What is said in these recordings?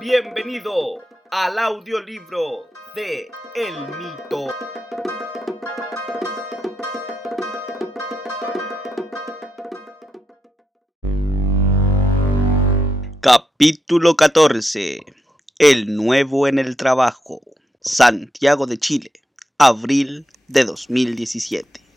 Bienvenido al audiolibro de El Mito. Capítulo 14. El nuevo en el trabajo. Santiago de Chile. Abril de 2017.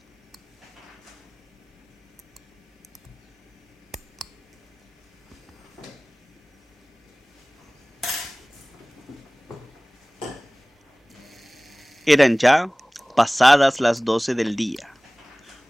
Eran ya pasadas las 12 del día,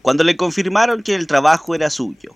cuando le confirmaron que el trabajo era suyo.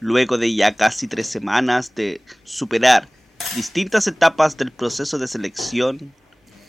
Luego de ya casi tres semanas de superar distintas etapas del proceso de selección,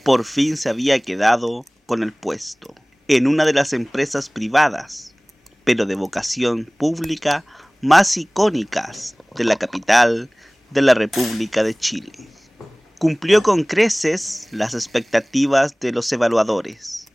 por fin se había quedado con el puesto en una de las empresas privadas, pero de vocación pública más icónicas de la capital de la República de Chile cumplió con creces las expectativas de los evaluadores,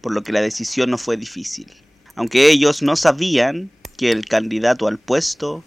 por lo que la decisión no fue difícil, aunque ellos no sabían que el candidato al puesto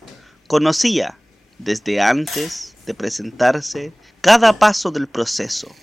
conocía desde antes de presentarse cada paso del proceso,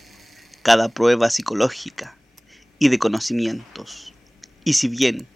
cada prueba psicológica y de conocimientos. Y si bien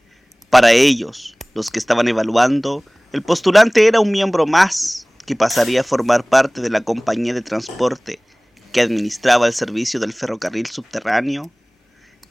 para ellos, los que estaban evaluando, el postulante era un miembro más que pasaría a formar parte de la compañía de transporte que administraba el servicio del ferrocarril subterráneo,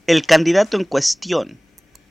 el candidato en cuestión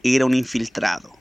era un infiltrado,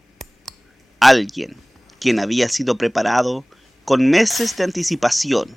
alguien quien había sido preparado con meses de anticipación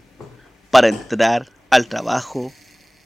para entrar al trabajo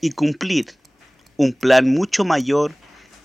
y cumplir un plan mucho mayor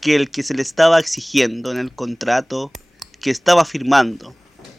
que el que se le estaba exigiendo en el contrato que estaba firmando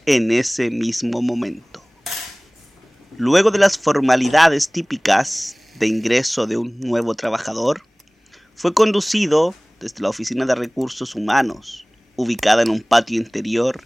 en ese mismo momento. Luego de las formalidades típicas de ingreso de un nuevo trabajador, fue conducido desde la Oficina de Recursos Humanos, ubicada en un patio interior,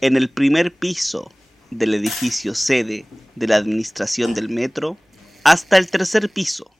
en el primer piso del edificio sede de la Administración del Metro, hasta el tercer piso,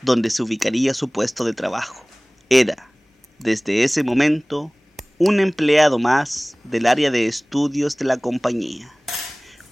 donde se ubicaría su puesto de trabajo. Era, desde ese momento, un empleado más del área de estudios de la compañía,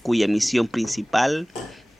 cuya misión principal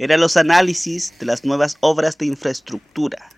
eran los análisis de las nuevas obras de infraestructura,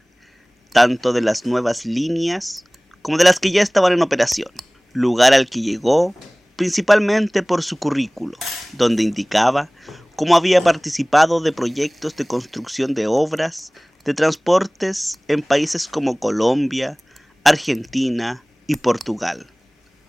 tanto de las nuevas líneas como de las que ya estaban en operación, lugar al que llegó principalmente por su currículo, donde indicaba cómo había participado de proyectos de construcción de obras de transportes en países como Colombia, Argentina y Portugal.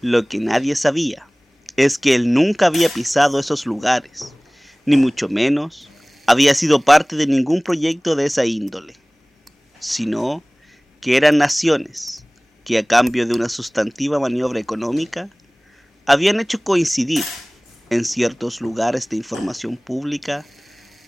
Lo que nadie sabía es que él nunca había pisado esos lugares, ni mucho menos había sido parte de ningún proyecto de esa índole, sino que eran naciones que a cambio de una sustantiva maniobra económica habían hecho coincidir en ciertos lugares de información pública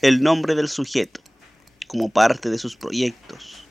el nombre del sujeto como parte de sus proyectos,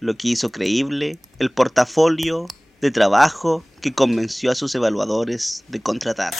lo que hizo creíble el portafolio de trabajo que convenció a sus evaluadores de contratar.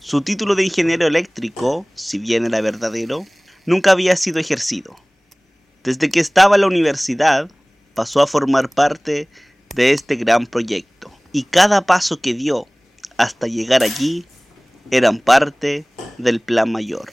Su título de ingeniero eléctrico, si bien era verdadero, nunca había sido ejercido. Desde que estaba en la universidad, pasó a formar parte de este gran proyecto. Y cada paso que dio hasta llegar allí eran parte del plan mayor.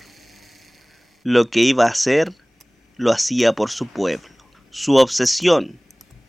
Lo que iba a hacer, lo hacía por su pueblo. Su obsesión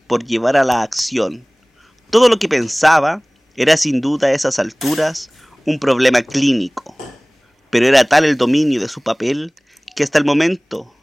por llevar a la acción todo lo que pensaba era sin duda a esas alturas un problema clínico, pero era tal el dominio de su papel que hasta el momento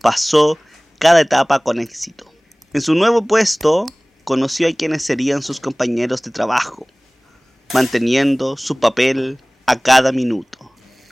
pasó cada etapa con éxito. En su nuevo puesto conoció a quienes serían sus compañeros de trabajo, manteniendo su papel a cada minuto,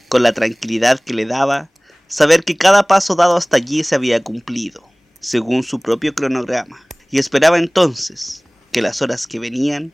con la tranquilidad que le daba saber que cada paso dado hasta allí se había cumplido, según su propio cronograma, y esperaba entonces que las horas que venían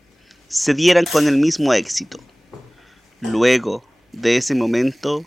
se dieran con el mismo éxito. Luego de ese momento,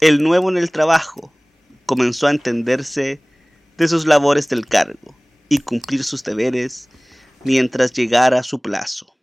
el nuevo en el trabajo comenzó a entenderse de sus labores del cargo y cumplir sus deberes mientras llegara su plazo.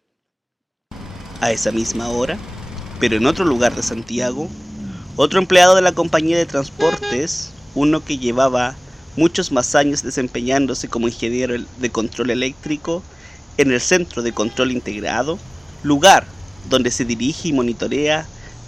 A esa misma hora, pero en otro lugar de Santiago, otro empleado de la compañía de transportes, uno que llevaba muchos más años desempeñándose como ingeniero de control eléctrico en el Centro de Control Integrado, lugar donde se dirige y monitorea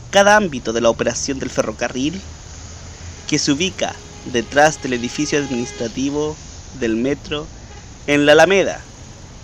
cada ámbito de la operación del ferrocarril, que se ubica detrás del edificio administrativo del metro en la Alameda,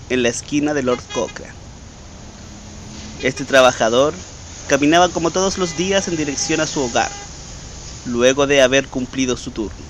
en la esquina de Lord Cochrane. Este trabajador caminaba como todos los días en dirección a su hogar, luego de haber cumplido su turno.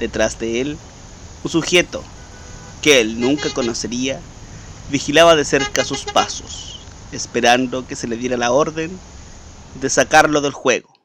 Detrás de él, un sujeto que él nunca conocería vigilaba de cerca sus pasos, esperando que se le diera la orden de sacarlo del juego.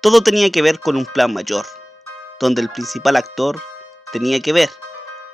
Todo tenía que ver con un plan mayor, donde el principal actor tenía que ver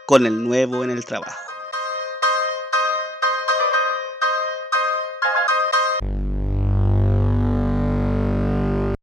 con el nuevo en el trabajo.